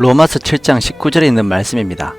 로마서 7장 19절에 있는 말씀입니다.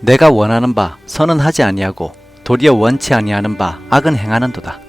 내가 원하는 바 선은 하지 아니하고 도리어 원치 아니하는 바 악은 행하는도다.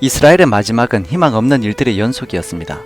이스라엘의 마지막은 희망 없는 일들의 연속이었습니다.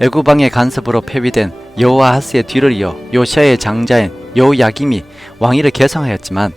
애구방의 간섭으로 폐위된 여호아하스의 뒤를 이어 요시아의 장자인 여호야김이 왕위를 계승하였지만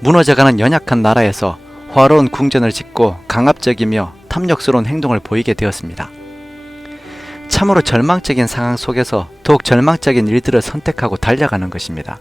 무너져가는 연약한 나라에서 화로운 궁전을 짓고 강압적이며 탐욕스러운 행동을 보이게 되었습니다. 참으로 절망적인 상황 속에서 더욱 절망적인 일들을 선택하고 달려가는 것입니다.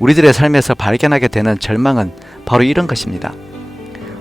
우리들의 삶에서 발견하게 되는 절망은 바로 이런 것입니다.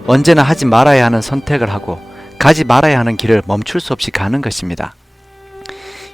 언제나 하지 말아야 하는 선택을 하고 가지 말아야 하는 길을 멈출 수 없이 가는 것입니다.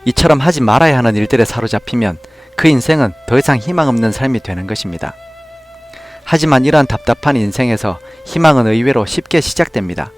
이처럼 하지 말아야 하는 일들에 사로잡히면 그 인생은 더 이상 희망 없는 삶이 되는 것입니다. 하지만 이러한 답답한 인생에서 희망은 의외로 쉽게 시작됩니다.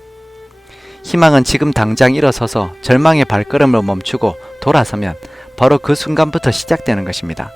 희망은 지금 당장 일어서서 절망의 발걸음을 멈추고 돌아서면 바로 그 순간부터 시작되는 것입니다.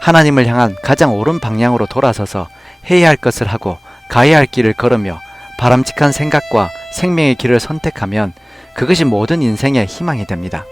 하나님을 향한 가장 옳은 방향으로 돌아서서 해야 할 것을 하고 가야 할 길을 걸으며 바람직한 생각과 생명의 길을 선택하면 그것이 모든 인생의 희망이 됩니다.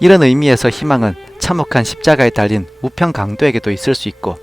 이런 의미에서 희망은 참혹한 십자가에 달린 우편 강도에게도 있을 수 있고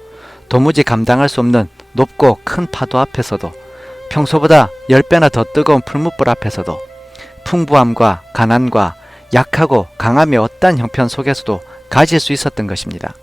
도무지 감당할 수 없는 높고 큰 파도 앞에서도 평소보다 10배나 더 뜨거운 풀무불 앞에서도 풍부함과 가난과 약하고 강함의 어떠한 형편 속에서도 가질 수 있었던 것입니다.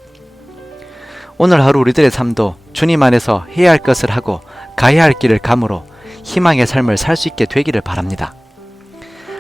오늘 하루 우리들의 삶도 주님 안에서 해야 할 것을 하고 가야 할 길을 감으로 희망의 삶을 살 수 있게 되기를 바랍니다.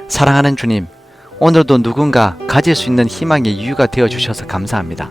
사랑하는 주님, 오늘도 누군가 가질 수 있는 희망의 이유가 되어 주셔서 감사합니다.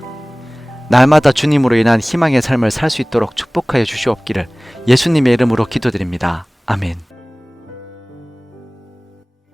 날마다 주님으로 인한 희망의 삶을 살 수 있도록 축복하여 주시옵기를 예수님의 이름으로 기도드립니다. 아멘.